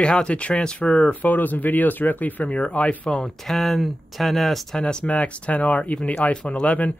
how to transfer photos and videos directly from your iPhone 10, 10s, 10s Max, 10R, even the iPhone 11,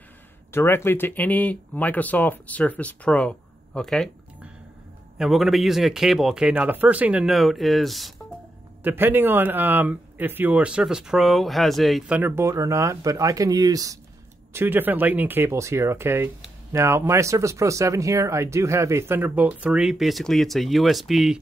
directly to any Microsoft Surface Pro, okay? And we're going to be using a cable, okay? Now, the first thing to note is, depending on um, if your Surface Pro has a Thunderbolt or not, but I can use two different lightning cables here, okay? Now, my Surface Pro 7 here, I do have a Thunderbolt 3. Basically, it's a USB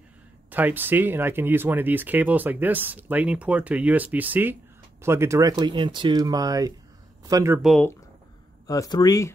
Type-C, and I can use one of these cables like this, lightning port to a USB-C, plug it directly into my Thunderbolt uh, 3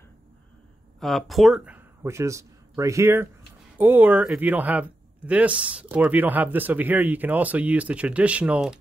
uh, port, which is right here. Or if you don't have this, or if you don't have this over here, you can also use the traditional,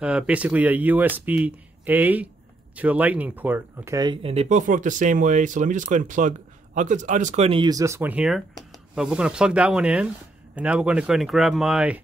uh, basically a USB-A to a lightning port, okay? And they both work the same way, so let me just go ahead and plug, I'll, I'll just go ahead and use this one here, but we're gonna plug that one in, and now we're going to go ahead and grab my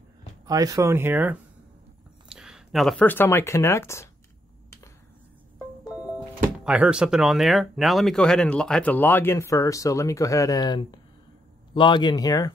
iPhone here. Now the first time I connect, I heard something on there. Now let me go ahead and, I have to log in first, so let me go ahead and log in here.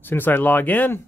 As soon as I log in,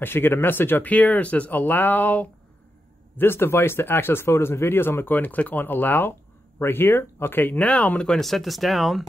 I should get a message up here. It says allow this device to access photos and videos. I'm going to go ahead and click on allow right here. Okay, now I'm going to go ahead and set this down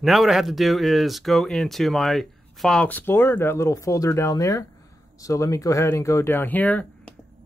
now what I have to do is go into my File Explorer, that little folder down there. So let me go ahead and go down here.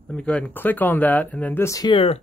Let me go ahead and click on that, and then this here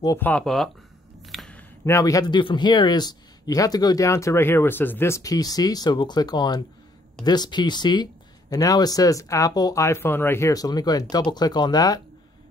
will pop up. Now we have to do from here is you have to go down to right here where it says this PC. So we'll click on this PC. And now it says Apple iPhone right here. So let me go ahead and double click on that.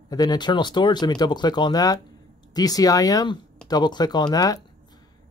And then internal storage, let me double click on that. DCIM, double click on that.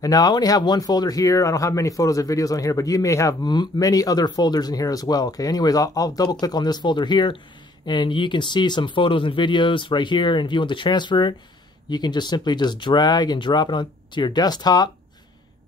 And now I only have one folder here. I don't have many photos or videos on here, but you may have many other folders in here as well. Okay, anyways, I'll, I'll double click on this folder here and you can see some photos and videos right here. And if you want to transfer it, you can just simply just drag and drop it onto your desktop.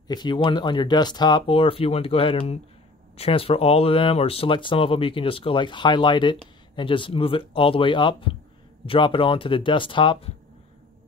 If you want on your desktop, or if you want to go ahead and transfer all of them or select some of them, you can just go like highlight it and just move it all the way up, drop it onto the desktop,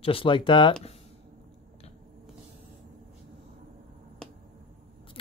just like that.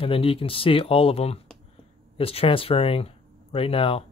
And then you can see all of them is transferring right now.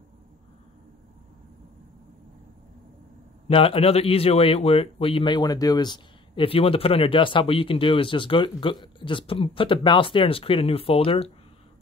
Now another easier way where what you might want to do is if you want to put on your desktop what you can do is just go, go just put, put the mouse there and just create a new folder.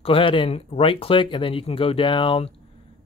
Go ahead and right click and then you can go down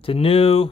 to new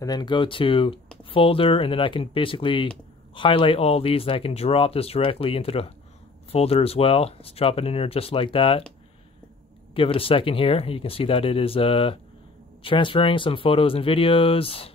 and then go to folder and then I can basically highlight all these and I can drop this directly into the folder as well. Let's drop it in there just like that give it a second here. You can see that it is uh, transferring some photos and videos.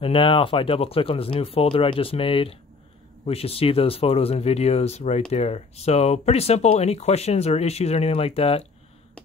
And now if I double click on this new folder I just made, we should see those photos and videos right there. So pretty simple. Any questions or issues or anything like that,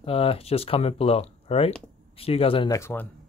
uh, just comment below. All right. See you guys in the next one.